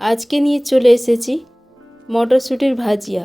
আজকে নিয়ে চলে এসেছি মটরশুঁটির ভাজিয়া।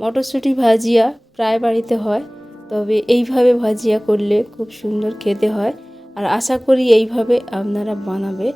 মটরশুঁটি ভাজিয়া প্রায় বাড়িতে হয়, তবে এইভাবে ভাজিয়া করলে খুব সুন্দর খেতে হয়। আর আশা করি এইভাবে আপনারা বানাবে।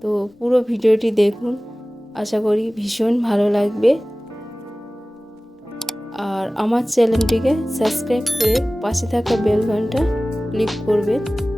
তো পুরো ভিডিওটি দেখুন, আশা করি ভীষণ ভালো লাগবে। আর আমার চ্যানেলটিকে সাবস্ক্রাইব করে পাশে থাকা বেল ঘণ্টা ক্লিক করবেন।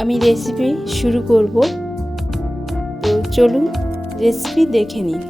আমি রেসিপি শুরু করব। তো চলুন রেসিপি দেখে নিন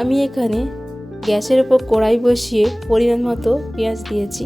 আমি এখানে গ্যাসের ওপর কড়াই বসিয়ে পরিমাণ মতো পেঁয়াজ দিয়েছি।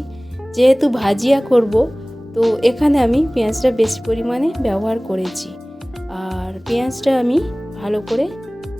যেহেতু ভাজিয়া করব, তো এখানে আমি পেঁয়াজটা বেশি পরিমাণে ব্যবহার করেছি। আর পেঁয়াজটা আমি ভালো করে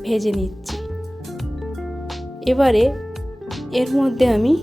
ভেজে নিচ্ছি। এবারে এর মধ্যে আমি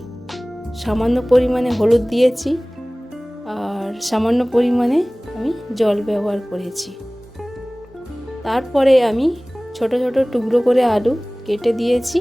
সামান্য পরিমাণে হলুদ দিয়েছি আর সামান্য পরিমাণে আমি জল ব্যবহার করেছি। তারপরে আমি ছোট ছোট টুকরো করে আলু কেটে দিয়েছি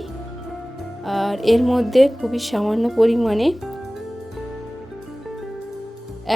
আর এর মধ্যে খুবই সামান্য পরিমাণে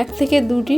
এক থেকে দুটি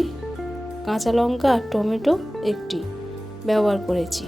কাঁচা লঙ্কা আর টমেটো একটি ব্যবহার করেছি।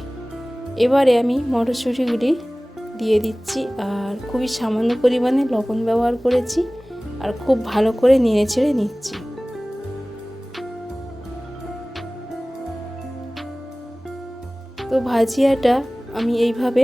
এবারে আমি মটরশুঁটিগুলি দিয়ে দিচ্ছি আর খুবই সামান্য পরিমাণে লবণ ব্যবহার করেছি আর খুব ভালো করে নেড়ে ছেড়ে নিচ্ছি। তো ভাজিয়াটা আমি এইভাবে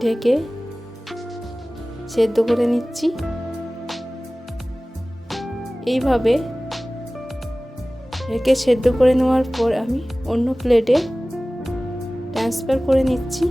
ঢেকে সেদ্ধ করে নিচ্ছি। এইভাবে ঢেকে সেদ্ধ করে নেওয়ার পর আমি অন্য প্লেটে ট্রান্সফার করে নিচ্ছি।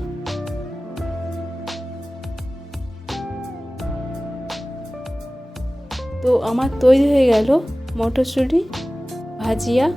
তো আমার তৈরি হয়ে গেল মটরশুঁটি, ভাজিয়া।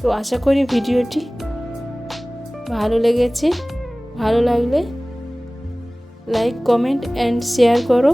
তো আশা করি ভিডিওটি ভালো লেগেছে। ভালো লাগলে লাইক কমেন্ট অ্যান্ড শেয়ার করো।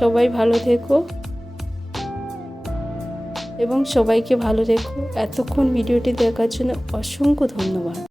সবাই ভালো থেকো। এবং সবাইকে ভালো রেখো। এতক্ষণ ভিডিওটি দেখার জন্য অসংখ্য ধন্যবাদ।